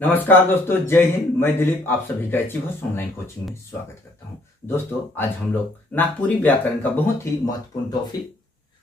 नमस्कार दोस्तों, जय हिंद। मैं दिलीप, आप सभी का एचिवर्स ऑनलाइन कोचिंग में स्वागत करता हूँ। दोस्तों, आज हम लोग नागपुरी व्याकरण का बहुत ही महत्वपूर्ण टॉपिक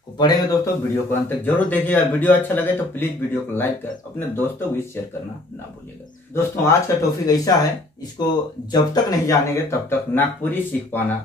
को पढ़ेंगे। दोस्तों, वीडियो को अंत तक ज़रूर देखिएगा वीडियो अच्छा लगे तो प्लीज़ वीडियो को लाइक कर, अपने दोस्तों भी शेयर करना ना भूलिएगा। दोस्तों, आज का टॉपिक ऐसा है, इसको जब तक नहीं जानेंगे, तब तक नागपुरी सीख पाना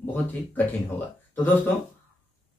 बहुत ही कठिन होगा। तो दोस्तों,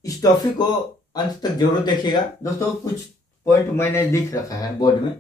इस टॉपिक को अंत तक ज़रूर देखिएगा। दोस्तों, कुछ पॉइंट मैंने लिख रखा है बोर्ड में।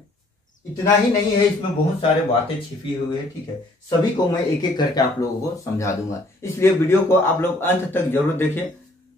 इतना ही नहीं है, इसमें बहुत सारे बातें छिपी हुई है, ठीक है? सभी को मैं एक एक करके आप लोगों को समझा दूँगा। इसलिए वीडियो को आप लोग अंत तक ज़रूर देखिए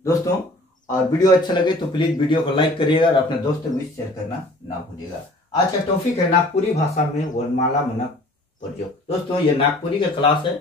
दोस्तों, और वीडियो अच्छा लगे तो प्लीज़ वीडियो को लाइक करिएगा और अपने दोस्तों में शेयर करना ना भूलिएगा। आज का टॉपिक है नागपुरी भाषा में वर्णमाला मनक प्रयोग दोस्तों, ये नागपुरी का क्लास है,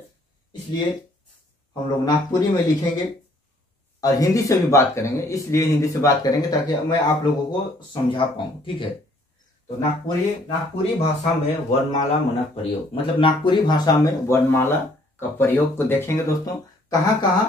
इसलिए हम लोग नागपुरी में लिखेंगे और हिंदी से भी बात करेंगे, इसलिए हिंदी से बात करेंगे ताकि मैं आप लोगों को समझा पाऊँ, ठीक है? तो नागपुरी नागपुरी भाषा में वर्णमाला मनक प्रयोग। मतलब नागपुरी भाषा में वर्णमाला का प्रयोग को देखेंगे दोस्तों। कहाँ कहाँ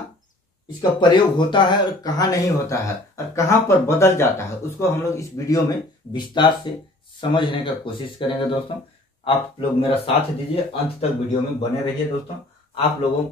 इसका प्रयोग होता है और कहाँ नहीं होता है और कहाँ पर बदल जाता है, उसको हम लोग इस वीडियो में विस्तार से समझने का कोशिश करेंगे दोस्तों। आप लोग मेरा साथ दीजिए, अंत तक वीडियो में बने रहिए दोस्तों। आप लोगों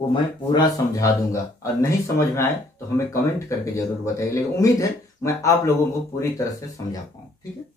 को मैं पूरा समझा दूँगा। और नहीं समझ में आए तो हमें कमेंट करके ज़रूर बताइए। लेकिन उम्मीद है मैं आप लोगों को पूरी तरह से समझा पाऊँ। ठीक है?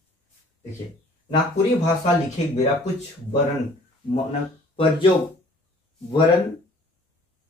देखिए, नागपुरी भाषा लिखे बेरा कुछ वर्ण प्रयोग वर्ण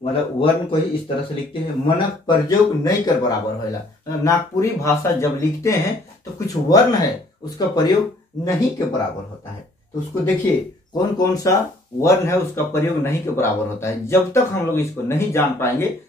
मतलब वर्ण को ही इस तरह से लिखते हैं मन प्रयोग नहीं कर बराबर होगा नागपुरी भाषा जब लिखते हैं तो कुछ वर्ण है, उसका प्रयोग नहीं के बराबर होता है। तो उसको देखिए कौन कौन सा वर्ण है, उसका प्रयोग नहीं के बराबर होता है। जब तक हम लोग इसको नहीं जान पाएँगे,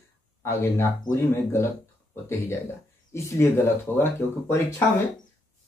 आगे नागपुरी में गलत होते ही जाएगा। इसलिए गलत होगा, क्योंकि परीक्षा में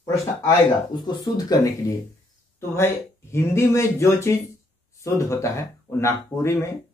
प्रश्न आएगा उसको शुद्ध करने के लिए। तो भाई, हिंदी में जो चीज़ शुद्ध होता है, वो नागपुरी में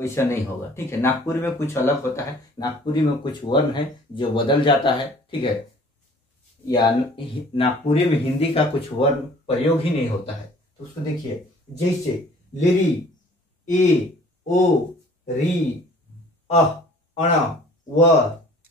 वैसा नहीं होगा, ठीक है? नागपुरी में कुछ अलग होता है, नागपुरी में कुछ वर्ण है जो बदल जाता है, ठीक है? या नागपुरी में हिंदी का कुछ वर्ण प्रयोग ही नहीं होता है। तो उसको देखिए, जैसे लिरी, ए, ओ, री, अह, अण, व,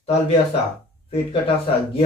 तलव्यासा पेटकटासा ज्ञ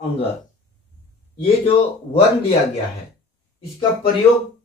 अंग। ये जो वर्ण दिया गया है, इसका प्रयोग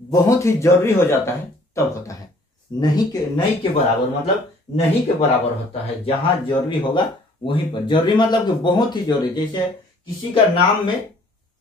बहुत ही ज़रूरी हो जाता है, तब होता है। नहीं के नहीं के बराबर मतलब नहीं के बराबर होता है। जहाँ ज़रूरी होगा, वहीं पर। ज़रूरी मतलब कि बहुत ही ज़रूरी। जैसे किसी का नाम में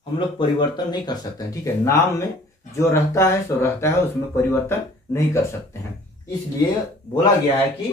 हम लोग परिवर्तन नहीं कर सकते हैं, ठीक है? नाम में जो रहता है, सो रहता है, उसमें परिवर्तन नहीं कर सकते हैं। इसलिए बोला गया है कि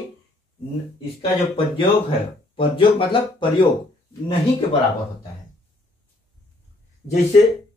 इसका जो प्रयोग है, प्रयोग मतलब प्रयोग, नहीं के बराबर होता है। जैसे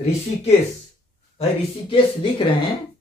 ऋषिकेश, भाई ऋषिकेश लिख रहे हैं।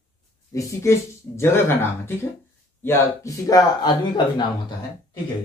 ऋषिकेश जगह का नाम है, ठीक है? या किसी का, आदमी का भी नाम होता है, ठीक है?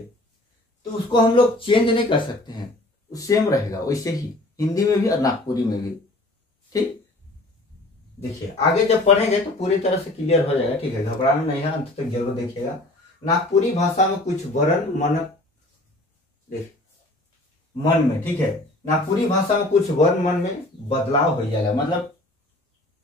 तो उसको हम लोग चेंज नहीं कर सकते हैं। सेम रहेगा, वैसे ही। हिंदी में भी और नागपुरी में भी, ठीक? देखिए, आगे जब पढ़ेंगे तो पूरी तरह से क्लियर हो जाएगा, ठीक है? घबराना नहीं है, अंत तक ज़रूर देखिएगा। नागपुरी भाषा में कुछ वर्ण मन देख मन में, ठीक है? नागपुरी भाषा में कुछ वर्ण मन में बदलाव हो जाएगा मतलब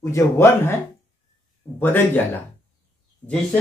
जो वर्ण है बदल जाएगा जैसे,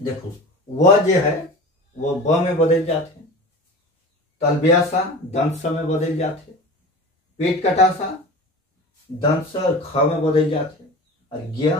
देखो, व जो है, वो ब में बदल जाते तलब्यासा दंत में बदल जाते पेट कटासा दंत और ख में बदल जाते और ज्ञ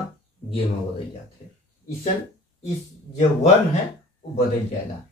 गे में बदल जाते इसन इस जो वर्ण है, वो बदल जाएगा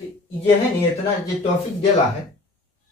तो ये है नहीं इतना जो टॉपिक दिला है,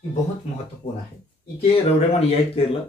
ये बहुत महत्वपूर्ण है। इके रौरेमन याद कर लो,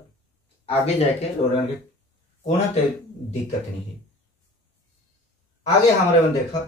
आगे जाके रौरेमन के कोना तो दिक्कत नहीं है। आगे हमारे में देखा,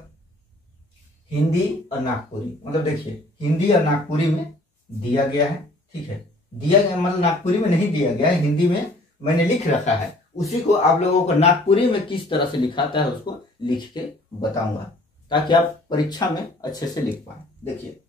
हिंदी और नागपुरी मतलब देखिए, हिंदी और नागपुरी में दिया गया है, ठीक है? दिया गया मतलब नागपुरी में नहीं दिया गया है, हिंदी में मैंने लिख रखा है। उसी को आप लोगों को नागपुरी में किस तरह से लिखाता है उसको लिख के बताऊँगा। ताकि आप परीक्षा में अच्छे से लिख पाए। देखिए,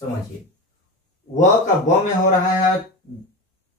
समझिए। व का ब में हो रहा है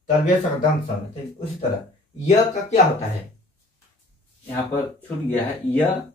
तरबियत समय उसी तरह। य का क्या होता है? यहाँ पर छूट गया है। य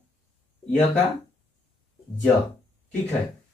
यह का ज, ठीक है?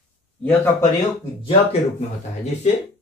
यह का प्रयोग ज के रूप में होता है। जैसे,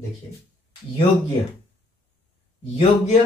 देखिए, योग्य। योग्य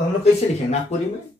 हम लोग कैसे लिखेंगे नागपुरी में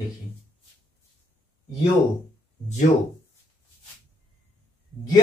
देखिए। यो, जो ज्ञ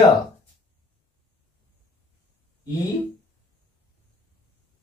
ई,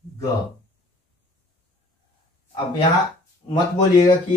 ग। अब यहाँ मत बोलिएगा कि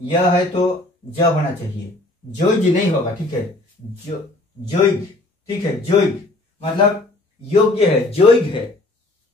यह है तो ज होना चाहिए। जोज नहीं होगा, ठीक है? जो जोग ठीक है? जोग मतलब योग्य है जोग है।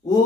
वो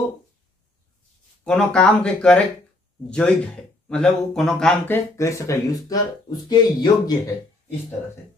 कोनो काम के करे जोग है। मतलब वो कोनो काम के, कर सके उसका, उसके योग्य है, इस तरह से।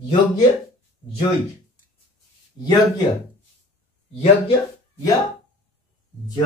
योग्य जोग यज्ञ यज्ञ या ज।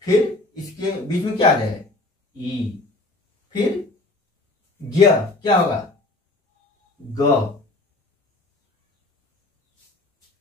फिर इसके बीच में क्या आ जाए? ई। फिर ज्ञ क्या होगा? ग।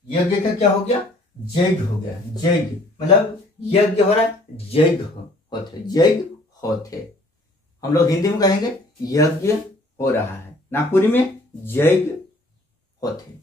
यज्ञ का क्या हो गया? जैग हो गया। जैग मतलब यज्ञ हो रहा है जैग होते जैग होते। हम लोग हिंदी में कहेंगे, यज्ञ हो रहा है। नागपुरी में जैग होते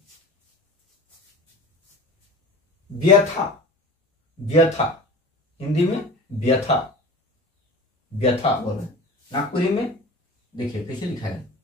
व्यथा व्यथा। हिंदी में व्यथा व्यथा बोल। रहे नागपुरी में, देखिए कैसे लिखा है।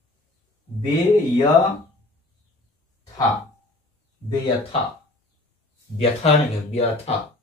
बेयथा बेयथा व्यथा नहीं व्यथा।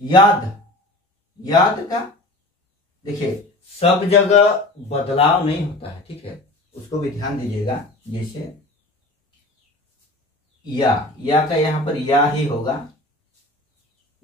याद याद का, देखिए सब जगह बदलाव नहीं होता है, ठीक है? उसको भी ध्यान दीजिएगा, जैसे या या का यहाँ पर या ही होगा।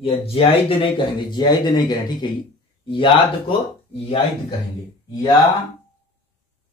या जायद नहीं कहेंगे जायद नहीं कहेंगे ठीक है? याद को याद कहेंगे या,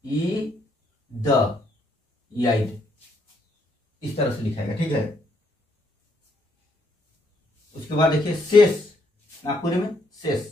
ई, द याद इस तरह से लिखाएगा, ठीक है? उसके बाद देखिए, शेष, नागपुरी में शेष,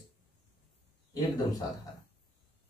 एकदम साधारण।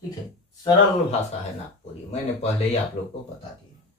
ठीक है? सरल भाषा है नागपुरी। मैंने पहले ही आप लोग को बता दिया।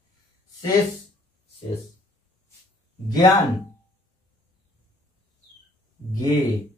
शेष शेष। ज्ञान। गे।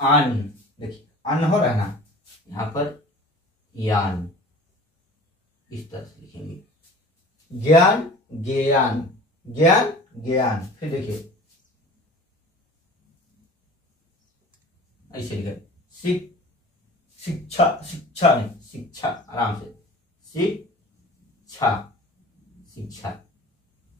आन। देखिए अन हो रहा है ना? यहाँ पर यान। इस तरह से लिखेंगे। ज्ञान ज्ञान। ज्ञान ज्ञान। फिर देखिए। ऐसे लिखे। शिक शिक्षा शिक्षा नहीं, शिक्षा, आराम से। शिक्षा शिक्षा।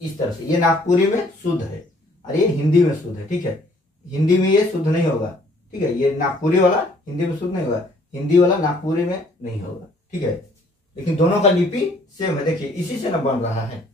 इस तरह से। ये नागपुरी में शुद्ध है और ये हिंदी में शुद्ध है, ठीक है? हिंदी में ये शुद्ध नहीं होगा, ठीक है? ये नागपुरी वाला हिंदी में शुद्ध नहीं होगा, हिंदी वाला नागपुरी में नहीं होगा, ठीक है? लेकिन दोनों का लिपि सेम है। देखिए, इसी से ना बन रहा है।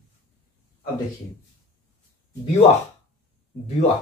अब देखिए, विवाह विवाह,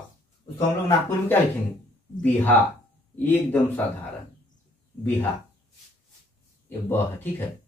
उसको हम लोग नागपुर में क्या लिखेंगे? बिहा एकदम साधारण। बिहा ये ब है, ठीक है?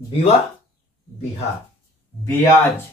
विवाह बिहा ब्याज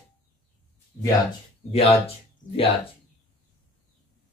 ब्याज ब्याज ब्याज।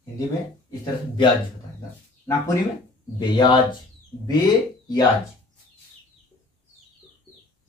हिंदी में इस तरह से ब्याज होता है नागपुरी में ब्याज, बेयाज।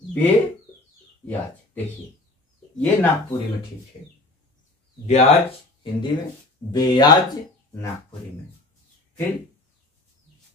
बेयाज, देखिए, ये नागपुरी में ठीक है। ब्याज, हिंदी में ब्याज, नागपुरी में। फिर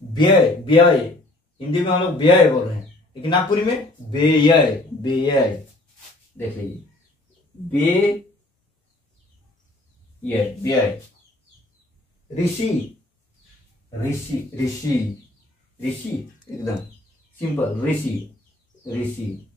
व्यय व्यय हिंदी में हम लोग व्यय बोल रहे हैं। लेकिन नागपुरी में व्यय व्यय देख लीजिए। बे व्यय ऋषि ऋषि ऋषि ऋषि, एकदम। सिंपल, ऋषि ऋषि।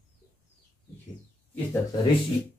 इस तरह से ऋषि।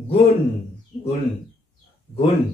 गुण गुण गुण।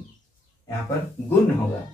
यहाँ पर गुण होगा।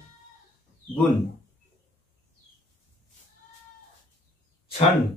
गुण। क्षण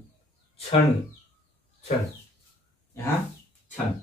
क्षण क्षण यहाँ क्षण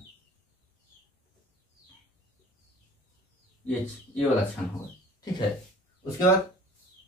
ये ये वाला क्षण होगा, ठीक है? उसके बाद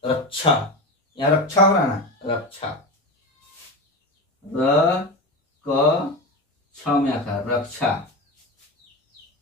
रक्षा, यहाँ रक्षा हो रहा है ना? रक्षा। र, क, छ में आकर रक्षा।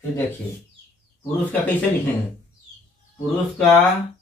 फिर देखिए, पुरुष का कैसे लिखेंगे? पुरुष का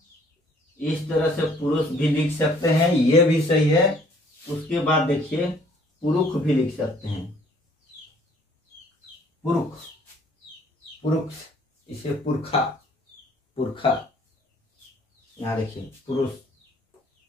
इस तरह से पुरुष भी लिख सकते हैं, ये भी सही है उसके बाद देखिए पुरुष भी लिख सकते हैं। पुरुष पुरुष इसे पुरखा पुरखा। यहाँ देखिए, पुरुष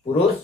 पुरुष,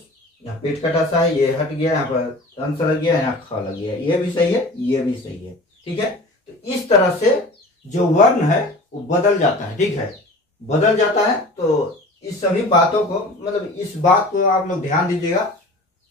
यहाँ पेट कटा सा है, ये हट गया, यहाँ पर अंश लग गया, यहाँ ख लग गया। ये भी सही है, ये भी सही है, ठीक है? तो इस तरह से जो वर्ण है, वो बदल जाता है, ठीक है? बदल जाता है तो इस सभी बातों को मतलब इस बात को आप लोग ध्यान दीजिएगा।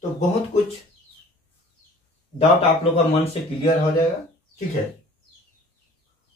तो बहुत कुछ डाउट आप लोग का मन से क्लियर हो जाएगा, ठीक है?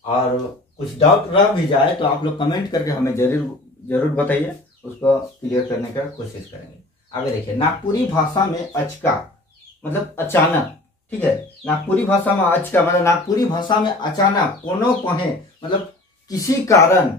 और कुछ डाउट रह भी जाए तो आप लोग कमेंट करके हमें ज़रूर ज़रूर बताइए, उसको क्लियर करने का कोशिश करेंगे। आगे देखिए, नागपुरी भाषा में अचका मतलब अचानक, ठीक है? नागपुरी भाषा में अचका मतलब नागपुरी भाषा में अचानक, कोनो पहे मतलब किसी कारण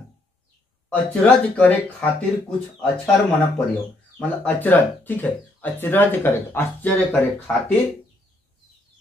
अचरज करे खातिर कुछ अक्षर मन प्रयोग मतलब अचरज, ठीक है? अचरज करे आश्चर्य करे खातिर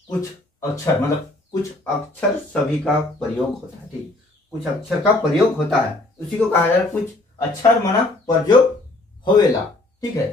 कुछ अक्षर मतलब कुछ अक्षर सभी का प्रयोग होता है, ठीक? कुछ अक्षर का प्रयोग होता है, उसी को कहा जाता है कुछ अक्षर मना प्रयोग होवेला, ठीक है?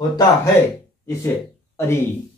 होता है इसे अरे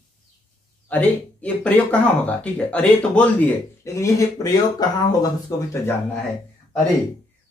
अरे ये प्रयोग कहाँ होगा, ठीक है? अरे तो बोल दिए, लेकिन ये प्रयोग कहाँ होगा उसको भी तो जानना है। अरे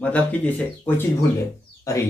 मतलब कि जैसे कोई चीज़ भूल गए, अरे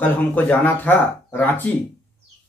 कल हमको जाना था रांची,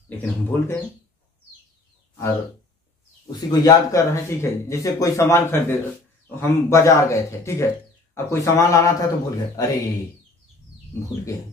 लेकिन हम भूल गए। और उसी को याद कर रहे हैं, ठीक है, जैसे कोई सामान खरीदे, हम बाज़ार गए थे, ठीक है, अब कोई सामान लाना था तो भूल गए। अरे, भूल गए।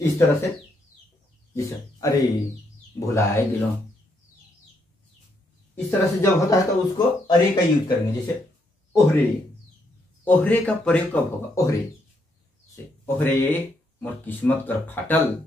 इस तरह से जैसे अरे, भुलाए दिलो। इस तरह से जब होता है तो उसको अरे का यूज़ करेंगे, जैसे ओहरे। ओहरे का प्रयोग कब होगा? ओहरे से। ओहरे मोर किस्मत कर फाटल।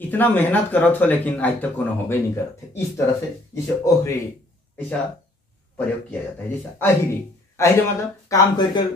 इतना मेहनत करत हो, लेकिन आज तक कोनो होबे नहीं करत इस तरह से जैसे ओहरे, ऐसा प्रयोग किया जाता है, जैसे आहिरे आहिरे मतलब काम कर कर,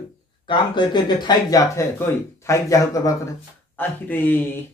काम कर करके थक जाते है कोई। थक जा कर बात करे आहिरे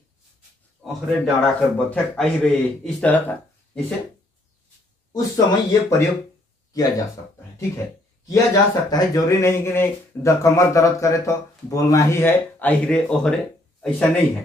ओहरे डाड़ा कर बथक आहिरे इस तरह का। जैसे उस समय ये प्रयोग किया जा सकता है, ठीक है? किया जा सकता है। ज़रूरी नहीं कि नहीं द कमर दर्द करे तो बोलना ही है आहिरे ओहरे, ऐसा नहीं है।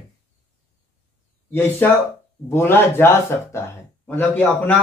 ऐसा बोला जा सकता है। मतलब कि अपना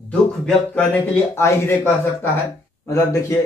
दुख व्यक्त करने के लिए आहिरे कह सकता है। मतलब देखिए,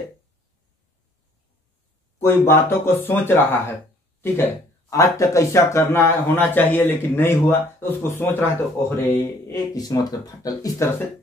कोई बातों को सोच रहा है, ठीक है, आज तक ऐसा करना होना चाहिए लेकिन नहीं हुआ तो उसको सोच रहा है तो ओहरे किस्मत का फटल, इस तरह से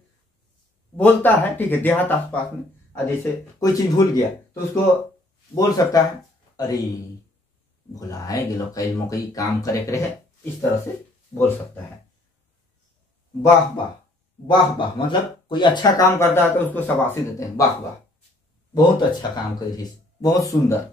बोलता है, ठीक है, देहात आसपास में। जैसे कोई चीज़ भूल गया तो उसको बोल सकता है, अरे, भुलाए गिलो कई मकई काम करे करे है। इस तरह से बोल सकता है। वाह वाह वाह वाह मतलब कोई अच्छा काम करता है तो उसको शबाशी देते हैं। वाह वाह, बहुत अच्छा काम करी बहुत सुंदर।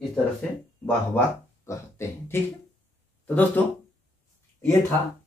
इस तरह से वाह वाह कहते हैं, ठीक है? तो दोस्तों, ये था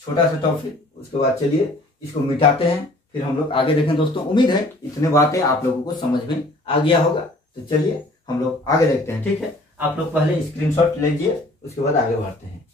छोटा सा टॉपिक उसके बाद चलिए इसको मिटाते हैं। फिर हम लोग आगे देखें दोस्तों, उम्मीद है इतने बातें आप लोगों को समझ में आ गया होगा। तो चलिए, हम लोग आगे देखते हैं, ठीक है? आप लोग पहले स्क्रीनशॉट लीजिए, उसके बाद आगे बढ़ते हैं।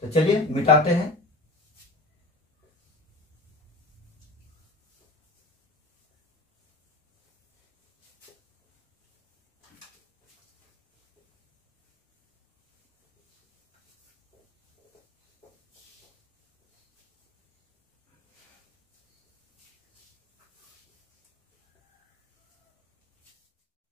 तो चलिए, मिटाते हैं।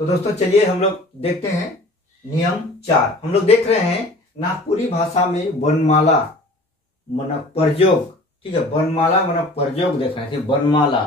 तो दोस्तों, चलिए हम लोग देखते हैं नियम चार। हम लोग देख रहे हैं नागपुरी भाषा में वनमाला मन प्रयोग ठीक है, वनमाला मन प्रयोग देख रहे हैं। वनमाला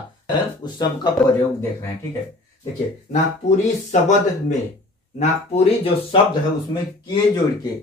उस सब का प्रयोग देख रहे हैं। ठीक है, देखिए, नागपुरी शब्द में, नागपुरी जो शब्द है, उसमें के जोड़ के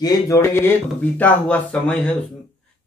के जोड़ेंगे तो बीता हुआ समय है उसमें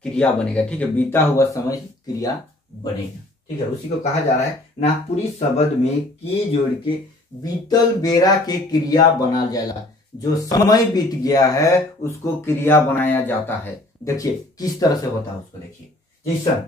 क्रिया बनेगा। ठीक है, बीता हुआ समय क्रिया बनेगा। ठीक है, उसी को कहा जा रहा है, नागपुरी शब्द में के जोड़ के बीतल बेरा के क्रिया बना जाला। जो समय बीत गया है, उसको क्रिया बनाया जाता है। देखिए, किस तरह से होता है उसको देखिए। जैसन,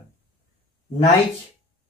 नाइच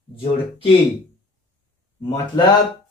जोड़ के मतलब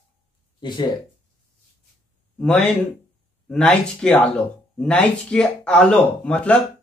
जैसे, मैं नाइच के आलो। नाइच के आलो मतलब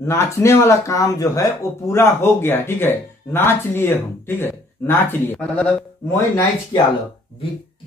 नाचने वाला काम जो है, वो पूरा हो गया, ठीक है? नाच लिए हम, ठीक है? नाच लिए। मतलब मोय नाच के आलो।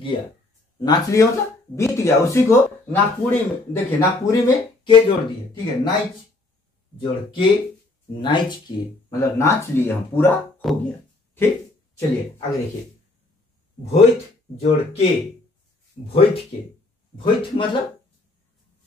गया। नाच लिया मतलब बीत गया। उसी को नागपुरी में, देखिए, नागपुरी में के जोड़ दिए। ठीक है नाच जोड़ के नाच के। मतलब नाच लिए हम, पूरा हो गया। ठीक, चलिए, आगे देखिए। भोत जोड़ के भोत के। भोत मतलब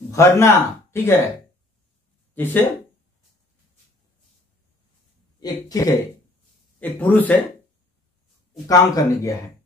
भरना। ठीक है, जैसे एक, ठीक है, एक पुरुष है काम करने गया है।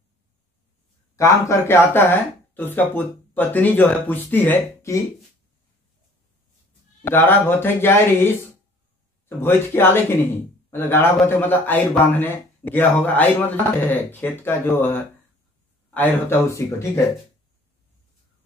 काम करके आता है तो उसका पत्नी जो है पूछती है कि गाड़ा भोथे जाए रहीस तो भोथ के आले कि नहीं? मतलब गाड़ा भोथे मतलब आयर बांधने गया होगा। आयर मतलब है, खेत का जो आयर होता है उसी को, ठीक है?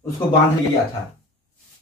उसको बाँध लिया था।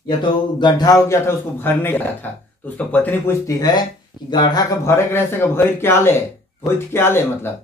या तो गड्ढा हो गया था, उसको भरने गया था। तो उसका पत्नी पूछती है कि गाढ़ा का भरे के रह सके भर क्या ले भोत क्या ले मतलब।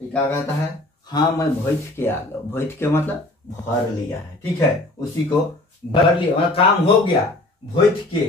तो क्या कहता है? हाँ मैं भोत के आ लो भोत के मतलब भर लिया है, ठीक है? उसी को भर लिया। मतलब काम हो गया। भोत के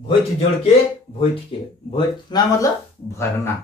भोत जोड़ के भोत के। भोतना मतलब भरना,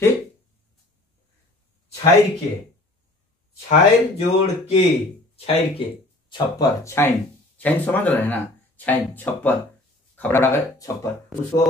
ठीक? छैर के छैर जोड़ के छैर के, छप्पर, छाइन। छैन समझ रहे हैं ना? छैन छप्पर खबरा छप्पर। उसको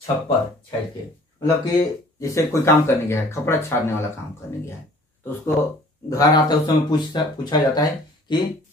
छप्पर छैर के। मतलब कि जैसे कोई काम करने गया है कपड़ा छाड़ने वाला काम करने गया है। तो उसको घर आता है उस समय पूछता पूछा जाता है कि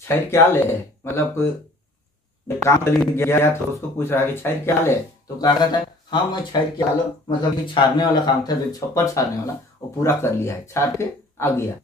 छैर क्या ले? मतलब कोई काम गया तो उसको पूछ रहा है कि छैर क्या ले? तो कहा कहता है हाँ मैं छैर क्या लो? मतलब कि छाड़ने वाला काम था, जो छप्पर छाड़ने वाला, वो पूरा कर लिया है, छाड़ के आ गया।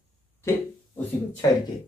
ठीक? उसी को छैर के।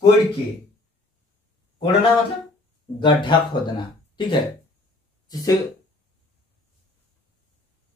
कोड़ के। कोड़ना मतलब गड्ढा खोदना। ठीक है? जिससे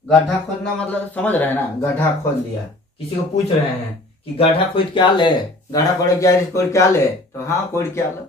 गड्ढा खोदना मतलब समझ रहे हैं ना? गड्ढा खोद लिया। किसी को पूछ रहे हैं कि गड्ढा खोद क्या ले? गड्ढा कोड़ क्या कोड़ क्या ले? तो हाँ कोड़ क्या लो।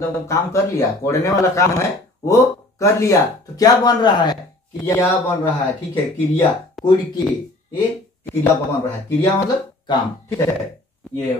मतलब तो काम कर लिया। कोड़ने वाला काम है, वो कर लिया। तो क्या बन रहा है? क्रिया बन रहा है, ठीक है? क्रिया कोड़ की, ये क्रिया बन रहा है। क्रिया मतलब काम, ठीक है? ये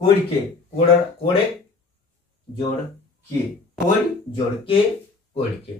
कोड़ के कोड़ कोड़े जोड़ के कोड़ जोड़ के कोड़ के।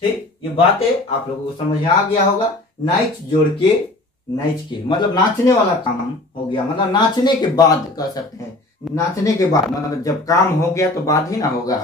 ठीक? ये बातें आप लोगों को समझ आ गया होगा। नाइच जोड़ के नाइच के। मतलब नाचने वाला काम हो गया। मतलब नाचने के बाद कह सकते हैं। नाचने के बाद मतलब जब काम हो गया तो बाद ही ना होगा।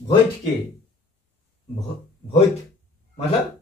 भोत के। भोत मतलब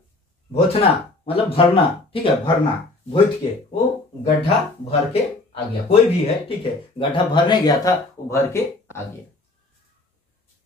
भोथना। मतलब भरना। ठीक है, भरना। भोत के। वो गड्ढा भर के आ गया। कोई भी है, ठीक है। गड्ढा भरने गया था, वो भर के आ गया।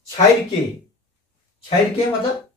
छैर के। छैर के मतलब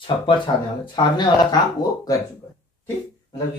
छप्पर छाड़ने वाला छाड़ने वाला काम वो कर चुका है। ठीक? मतलब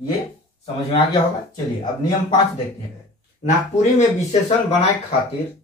ये समझ में आ गया होगा। चलिए, अब नियम पाँच देखते हैं। नागपुरी में विशेषण बनाए खातिर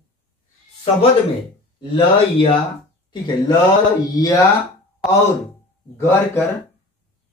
शब्द में ल, या, ठीक है, ल, या, और गर कर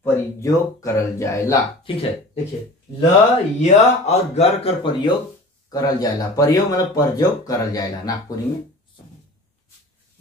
प्रयोग करल जाएला। ठीक है, देखिए, ल, या, और गर कर प्रयोग करल जाएला। प्रयोग मतलब प्रयोग करल जाएला नागपुरी में।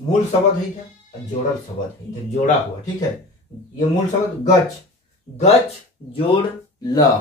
मूल शब्द है क्या? जोड़ल शब्द है, जोड़ा हुआ, ठीक है। ये मूल शब्द गच। गच जोड़ ल।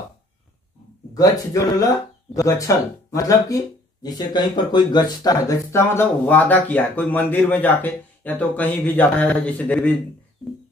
गच जोड़ ल गछल मतलब कि जैसे कहीं पर कोई गचता है। गचता मतलब वादा किया है। कोई मंदिर में जाके या तो कहीं भी जाता है, जैसे देवी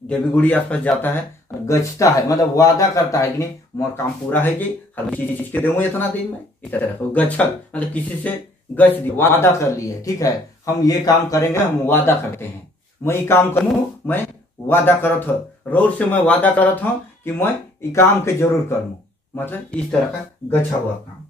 देवी गुड़ी आसपास जाता है गचता है। मतलब वादा करता है कि नहीं, मोर काम पूरा है कि हम चीज़ चीज़ के दूँगा इतना दिन में। इस तरह तो गच्छल मतलब किसी से गच दी वादा कर लिए। ठीक है? हम ये काम करेंगे, हम वादा करते हैं। मैं ये काम करूँ, मैं वादा करत हूँ। रोज से मैं वादा करत हूँ कि मैं ये काम के ज़रूर करूँ मतलब इस तरह का गच्छा हुआ काम।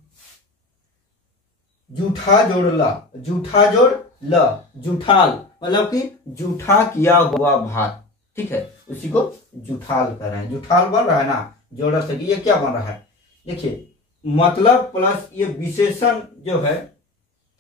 जूठा जोड़ ला, जूठा जोड़ ल, जूठाल। मतलब कि जूठा किया हुआ भात। ठीक है? उसी को जूठाल कर रहे हैं। जूठाल बन रहा है ना? जोड़ से ये क्या बन रहा है? देखिए मतलब प्लस ये विशेषण जो है,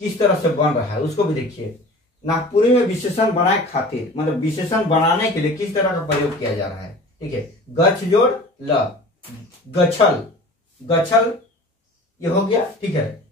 किस तरह से बन रहा है, उसको भी देखिए। नागपुरी में विशेषण बनाए खातिर मतलब विशेषण बनाने के लिए किस तरह का प्रयोग किया जा रहा है? ठीक है गछ जोड़ ल, गछल गछल, ये हो गया, ठीक है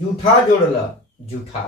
जूठा जोड़ ल जूठा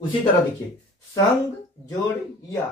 उसी तरह देखिए, संग जोड़ या।